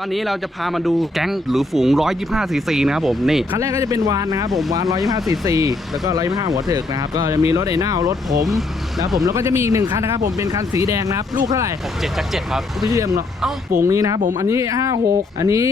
ตอนนี้เราจะพามาดูแก๊งหรือฝูง 125 ซีซีนะครับผมนี่คันแรกก็จะเป็นวานนะครับผมวาน 125 ซีซีแล้วก็ 125 หัวเถิกนะครับก็จะมีรถไอ้เน่ารถผมนะครับผมแล้วก็จะมีอีกหนึ่งคันนะครับผมเป็นคันสีแดงนะครับลูกเท่าไหร่หกเจ็ดจักเจ็ดครับไม่เชื่อมหรอกเอ้าฝูงนี้นะครับผมอันนี้ 56 อันนี้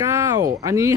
59 อันนี้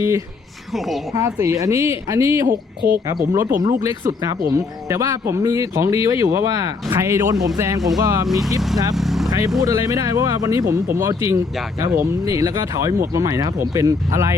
54โอ้โหห้าสี่อันนี้อันนี้หกหกครับผมรถผมลูกเล็กสุดนะครับผม แต่ว่าผมมีของดีไว้อยู่เพราะว่าใครโดนผมแซงผมก็มีคลิปนะครับใค รพูดอะไรไม่ได้เพราะว่าวันนี้ผมผมเอาจริงอยาก นะครับผมนี่แล้วก็ถอยหมวกมาใหม่นะครับผมเป็นอะไร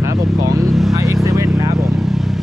นะครับผมของ iX7 นะครับผม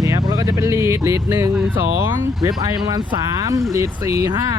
นี่ครับแล้วก็จะเป็นลีดลีดหนึ่งสองเว็บไอประมาณ3ลีดสี่ห้า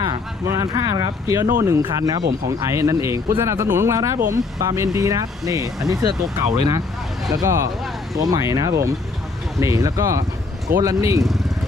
ประมาณ5นะครับเกียร์โน่หนึ่งคันนะครับผมของไอนั่นเองผู้สนับสนุนของเรานะครับผมปาล์มเอ็นดีนะครับนี่ อันนี้เสื้อตัวเก่าเลยนะ แล้วก็ตัวใหม่นะครับผมนี่แล้วก็โกล d ันนิ่ง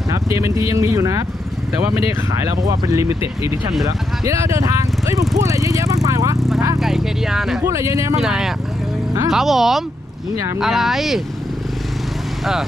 นะครับ JMT ยังมีอยู่นะครับ แต่ว่าไม่ได้ขายแล้วเพราะว่าเป็น limited edition ไปแล้ว เดี๋ยวเราเดินทาง เอ้ยมึงพูดอะไรเยอะแยะมากมายวะฮะไก่ KDR มึเนี่งยพูดอะไรเยอะแยะมากพี่มานายยอะฮะครับผมมึงอย่ามึงอะอย่าไรเออ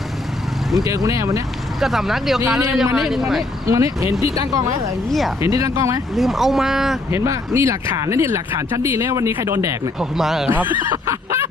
มึงเจอกูแน่วันเนี้ยก็สำนักเดียวกันนี่จะมานี่ทำมาไมนี่มานี่เห็นที่ตั้งกล้องไหมอะไรเหี้ยเห็นที่ตั้งกล้องไหมลืมเอามาเห็นป่ะนี่หลักฐานนะนี่หลักฐานชั้นดีนะวันนี้ใครโดนแดกเนี่ย โอ้มาเหรอครับ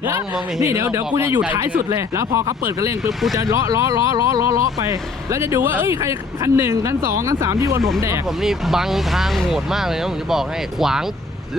มองมองไม่เห็นนี่เดี๋ยวเดี๋ยวกูจะอยู่ท้ายสุดเลย แล้วพอเขาเปิดกระเร่งปุ๊บกูจะล้อล้อล้อล้อล้อล้อไป แล้วจะดูว่าเอ้ยใครคันหนึ่งคันสองคันสามที่วนผมแดกผมนี่บังทางโหดมากเลยนะผมจะบอกให้ขวาง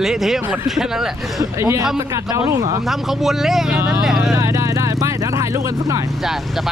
เละเทะหมดแค่นั้นแหละไอ้เหี้ยผมสกัดดาวรุ่งเหรอผมทำขบวนเละแค่นั้นแหละได้ได้ได้ไปเดี๋ยวถ่ายรูปกันสักหน่อยจ้ะจะไป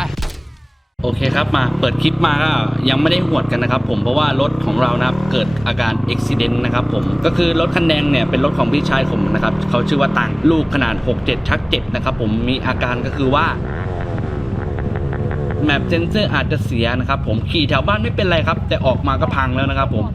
โอเคครับมาเปิดคลิปมาก็ยังไม่ได้หวดกันนะครับผมเพราะว่ารถของเรานะครับเกิดอาการอุบิเหตุนะครับผมก็คือรถคันแดงเนี่ยเป็นรถของพี่ชายผมนะครับเขาชื่อว่าตังลูกขนาด 67 ชัก 7 นะครับผมมีอาการก็คือว่าแมปเซนเซอร์อาจจะเสียนะครับผมขี่แถวบ้านไม่เป็นไรครับ แต่ออกมาก็พังแล้วนะครับผม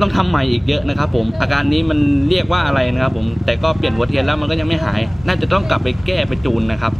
ต้องทำใหม่อีกเยอะนะครับผมอาการนี้มันเรียกว่าอะไรนะครับผมแต่ก็เปลี่ยนหัวเทียนแล้วมันก็ยังไม่หาย น่าจะต้องกลับไปแก้ไปจูนนะครับ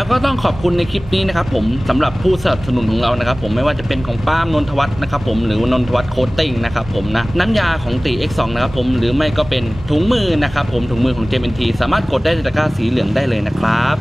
แล้วก็ต้องขอบคุณในคลิปนี้นะครับผมสำหรับผู้สนับสนุนของเรานะครับผมไม่ว่าจะเป็นของป้ามนนทวัฒน์นะครับผมหรือนนทวัฒน์โคตติ้งนะครับผมนะน้ำยาของตี X2 นะครับผมหรือไม่ก็เป็นถุงมือนะครับผมถุงมือของ JMT สามารถกดได้ในตะกร้าสีเหลืองได้เลยนะครับ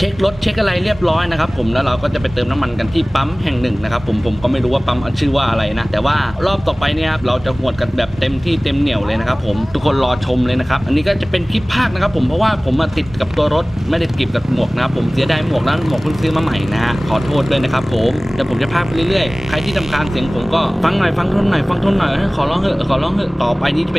เช็ครถเช็คอะไรเรียบร้อยนะครับผมแล้วเราก็จะไปเติมน้ำมันกันที่ปั๊มแห่งหนึ่งนะครับผมผมก็ไม่รู้ว่าปั๊มชื่อว่าอะไรนะ แต่ว่ารอบต่อไปเนี่ยครับเราจะหวดกันแบบเต็มที่เต็มเหนียวเลยนะครับผมทุกคนรอชมเลยนะครับอันนี้ก็จะเป็นคลิปภาคนะครับผมเพราะว่าผมมาติดกับตัวรถไม่ได้ติดกับหมวกนะครับผมเสียดายหมวกนะหมวกเพิ่งซื้อมาใหม่นะฮะขอโทษด้วยนะครับผมแต่ผมจะพากไปเรื่อยๆใครที่ทำการเสียงผมก็ฟังหน่อยฟังทนหน่อยฟังทนหน่อยเฮ้ยขอร้องเถอะขอร้องเถอะต่อไปนี้จะเ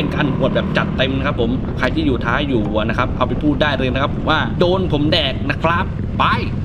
ป็นการหวดแบบจัดเต็มนะครับผมใครที่อยู่ท้ายอยู่นะครับเอาไปพูดได้เลยนะครับว่าโดนผมแดกนะครับ ไ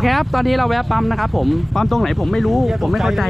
เคครับ ตอนนี้เราแวะปั๊มนะครับผม ปั๊มตรงไหนผมไม่รู้ ผมไม่เข้าใจ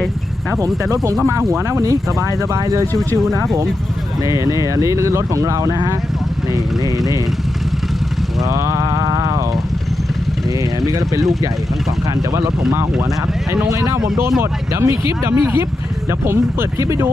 นะครับผม แต่รถผมก็มาหัวนะวันนี้ สบายสบายเลยชิวๆนะครับผม นี่นี่อันนี้คือรถของเรานะฮะ นี่นี่นี่ว้าว นี่อันนี้ก็จะเป็นลูกใหญ่ทั้งสองคัน แต่ว่ารถผมมาหัวนะครับ ไอ้นงไอ้เน่าผมโดนหมด เดี๋ยวมีคลิป เดี๋ยวมีคลิป เดี๋ยวผมเปิดคลิปให้ดู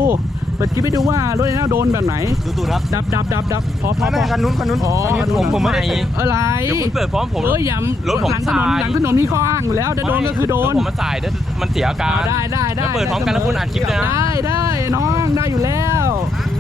เปิดคลิปให้ดูว่ารถไอ้เน่าโดนแบบไหน ดูตูดครับดับดับดับดับพอพอไม่พไม่อ คันนู้นคันนู้นอ๋อ คันนี้ผมผมไม่ได้อะไรเดี๋ยวคุณเปิดพร้อมผม เอ้ยอย่ารถผมหลังถนนสาย หลังถนนมีข้ออ้างอยู่แล้วจะโดนก็คือโดนแล้วผมมาสายเดี๋ยวมันเสียอาการ ได้ได้ได้เดี๋ยวเปิดพร้อมกันแล้วคุณอัดคลิปเลยนะ ได้ได้น้องได้อยู่แล้ว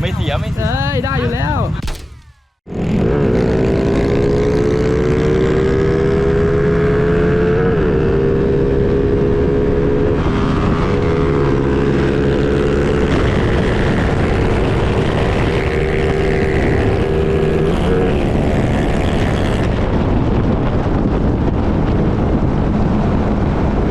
ไม่เสียไม่เสีย เอ้ยได้อยู่แล้วโอ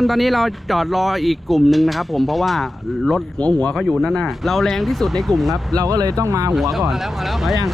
นตอนนี้เราจอดรออีกกลุ่มหนึ่งนะครับ ผมเพราะว่ารถหัวหัวเขาอยู่นั่นน่ะเราแรงที่สุดในกลุ่มครับ เราก็เลยต้องมาหัวก่อนมาแล้วมาแล้วมายัง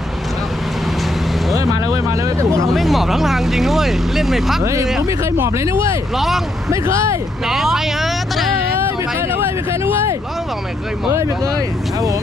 เอ้ยมาแล้วเว้ยมาแล้วเว้ยแต่กพลุ่วมกเราเราแม่งหมอบทั้งทางจริงด้วยเล่นไม่พักเฮ้ยเลยผมไม่เคยหมอบเลยนะเว้ยลองไม่เคยแหนไปฮะตะเอ้แหนยไม่เคยนะเว้ยไม่เคยนะเว้ยลองบอกไม่เคยหมอบเฮ้ยไม่เคยครับผม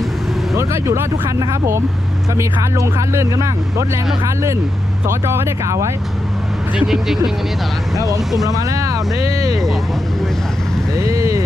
รถก็อยู่รอดทุกคันนะครับผมก็มีคันลงคันลื่นกันบ้างรถแรงต้องคันลื่นสจก็ได้กล่าวไว้ จริงจริงจริงจริงอันนี้ต่อละแล้วผมกลุ่มเรามาแล้วนี่นี่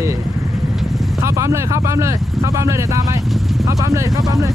เข้าปั๊มเลยเข้าปั๊มเลยเข้าปั๊มเลยเดี๋ยวตามไปเข้าปั๊มเลยเข้าปั๊มเลย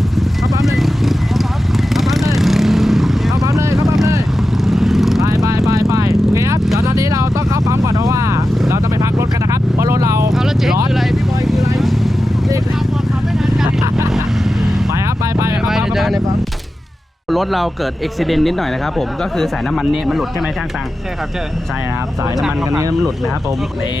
ถเราเกิดอุบิเหตุนิดหน่อยนะครับผมก็คือสายน้ำมันเนี่ยมันหลุดใช่ไหมช่างตังใช่ครับใช่ใช่นะครับสายน้ำมันคันนี้มันหลุดนะครับผมนี่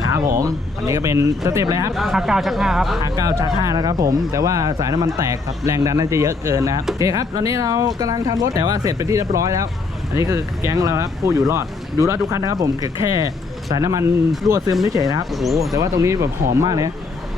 นะครับผมอันนี้ก็เป็นสเต็ปเลยครับขาเก้าชักห้าครับขาเก้าชักห้านะครับผมแต่ว่าสายน้ำมันแตกครับแรงดันน่าจะเยอะเกินนะครับโอเคครับตอนนี้เรากำลังทำรถแต่ว่าเสร็จเป็นที่เรียบร้อยแล้ว อันนี้คือแก๊งเราครับผู้อยู่รอดอยู่รอดทุกคันนะครับผมแค่สายน้ำมันรั่วซึมเฉยๆนะครับโอ้โหแต่ว่าตรงนี้แบบหอมมากเลยนะ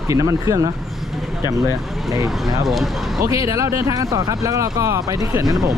กลิ่นน้ำมันเครื่องเนาะแจ่มเลยนี่นะครับผมโอเคเดี๋ยวเราเดินทางกันต่อครับ แล้วเราก็ไปที่เขื่อนกันนะผม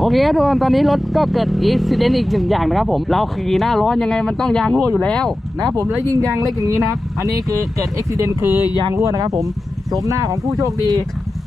โอเคครับทุกคนตอนนี้รถก็เกิดอุบิเหตุอีกหนึ่งอย่างนะครับผมเราขี่หน้าร้อนยังไงมันต้องยางรั่วอยู่แล้วนะครับผมแล้วยิ่งยางเล็กอย่างนี้นะครับอันนี้คือเกิดอุบิเหตุคือยางรั่วนะครับผมชมหน้าของผู้โชคดี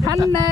ท่านแน่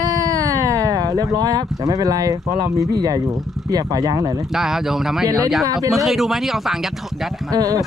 เรียบร้อยครับแต่ไม่เป็นไรเพราะเรามีพี่ใหญ่อยู่พี่อยากฝ่ายยางหน่อยเลยได้ครับเดี๋ยวผมทำให้เปลี่ยนเลยดี๋วดีกว่าเปลี่ยนเลยมันเคยดูไหมที่เอาฝางยัดท่อยัดมาเออเออ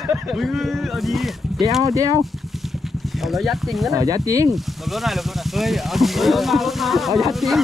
เอาดีเจ้าเจ้า เอาแล้วยัดจริงนะเออยัดจริงหลบรถหน่อยหลบรถหน่อยเฮ้ยเอาดีเอายัดจริง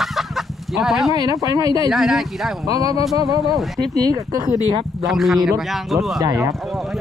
เอาไฟไหม้นะไฟไหม้ได้ได้ได้จริงกี่ได้ผมเบาเบาเบาเบาเบาเบาทริปนี้ก็คือดีครับ เรามีรถรถใหญ่ครับ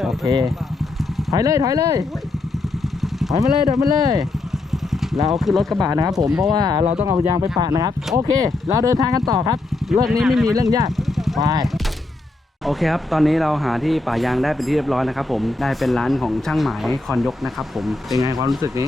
โอเคถอยเลยถอยเลยถอยมาเลยถอยมาเลย เราเอาขึ้นรถกระบะนะครับผมเพราะว่าเราต้องเอายางไปปะนะครับ โอเค เราเดินทางกันต่อครับ เรื่องนี้ไม่มีเรื่องยากไป โอเคครับ ตอนนี้เราหาที่ป่ายางได้เป็นที่เรียบร้อยนะครับผมได้เป็นร้านของช่างหมายคอนยกนะครับผมเป็นไงความรู้สึกนี้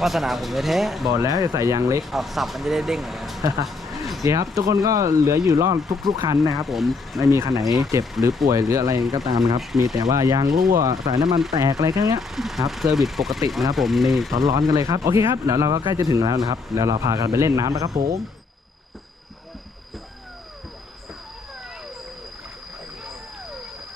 วาสนาผมเลยแท้บอกแล้วจะใส่ยางเล็ก เอาสับมันจะได้เด้งเลยนะโอเคครับทุกคนก็เหลืออยู่รอดทุกๆคันนะครับผมไม่มีคันไหนเจ็บหรือป่วยหรืออะไรก็ตามนะครับ มีแต่ว่ายางรั่วสายน้ำมันแตกอะไรแค่เนี้ยครับเซอร์วิสปกตินะครับผมนี่ร้อนๆกันเลยครับโอเคครับเดี๋ยวเราก็ใกล้จะถึงแล้วนะครับเดี๋ยวเราพากันไปเล่นน้ำนะครับผม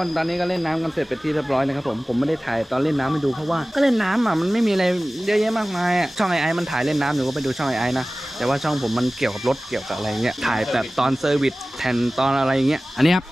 คนตอนนี้ก็เล่นน้ำกันเสร็จเป็นที่เรียบร้อยนะครับผมผมไม่ได้ถ่ายตอนเล่นน้ำให้ดูเพราะว่าก็เล่นน้ำอะมันไม่มีอะไรเยอะแยะมากมายอะช่องไอไอมันถ่ายเล่นน้ำหนูก็ไปดูช่องไอไอนะแต่ว่าช่องผมมันเกี่ยวกับรถเกี่ยวกับอะไรเงี้ยถ่ายแบบตอนเซอร์วิสแทนตอนอะไรเงี้ยอันนี้ครับ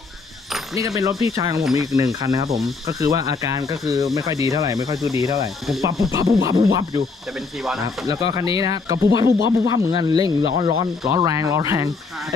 นี่ก็เป็นรถพี่ชายของผมอีกหนึ่งคันนะครับผมก็คือว่าอาการก็คือไม่ค่อยดีเท่าไหร่ไม่ค่อยสู้ดีเท่าไหร่ปุ๊บปั๊บปุ๊บปั๊บปุ๊บปั๊บปุ๊บปั๊บอยู่จะเป็นซีวันนะครับแล้วก็คันนี้นะครับก็ปุ๊บปั๊บปุ๊บปั๊บปุ๊บปั๊บเหมือนกันเร่งร้อนร้อนร้อนแรงร้อนแรง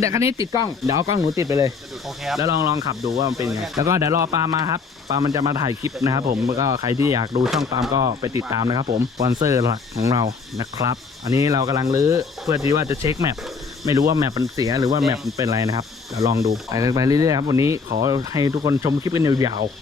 เดี๋ยวคันนี้ติดกล้องเดี๋ยวเอากล้องหนูติดไปเลยโอเคครับแล้วลองลองขับดูว่ามันเป็นยังไงแล้วก็เดี๋ยวรอปาล์มมาครับปาล์มมันจะมาถ่ายคลิปนะครับผมแล้วก็ใครที่อยากดูช่องปาล์มก็ไปติดตามนะครับผมสปอนเซอร์หลักของเรานะครับ อันนี้เรากำลังรื้อเพื่อที่ว่าจะเช็คแมป ไม่รู้ว่าแมปมันเสียหรือว่าแมปมันเป็นอะไรนะครับเดี๋ยวลองดูไปไปเรื่อยๆครับวันนี้ขอให้ทุกคนชมคลิปกันยาวๆ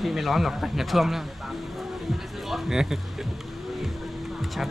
พี่ไม่ร้อนหรอกแต่อย่าท่วมนะชัด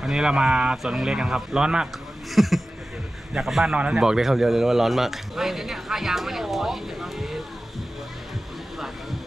วันนี้เรามาสวนลุงเล็กกันครับ ร้อนมาก อยากกลับบ้านนอนแล้วเนี่ยบอกได้คำเดียวเลยว่าร้อนมาก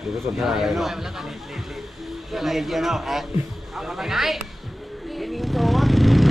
ดูก็สนท่าอะไรเนาะโอเค ครับทุก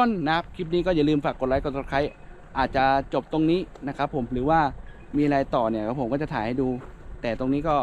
คนนะครับคลิปนี้ก็อย่าลืมฝากกดไลค์กด subscribe อาจจะจบตรงนี้นะครับผมหรือว่ามีอะไรต่อเนี่ยครับผมก็จะถ่ายให้ดู แต่ตรงนี้ก็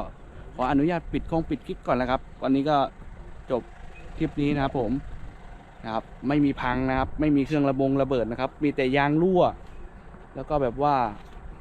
ขออนุญาตปิดคงปิดคลิปก่อนแล้วครับวันนี้ก็จบคลิปนี้นะครับผมนะครับไม่มีพังนะครับ ไม่มีเครื่องระบงระเบิดนะครับ มีแต่ยางรั่ว แล้วก็แบบว่า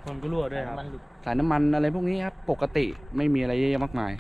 คนก็รั่วด้วยครับสายน้ำมันอะไรพวกนี้ครับปกติไม่มีอะไรเยอะแยะมากมาย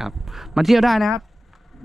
ครับมาเที่ยวได้นะครับ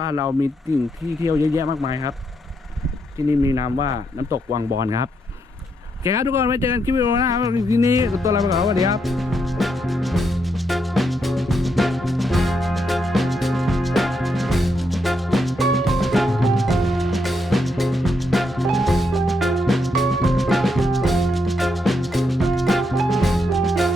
บ้านเรามีสิ่งที่เที่ยวเยอะแยะมากมายครับ ที่นี่มีนามว่าน้ำตกวังบอนครับโอเคครับทุกคนไว้เจอกันคลิปวิดีโอหน้าครับที่นี้ตัวลาไปก่อนสวัสดีครับ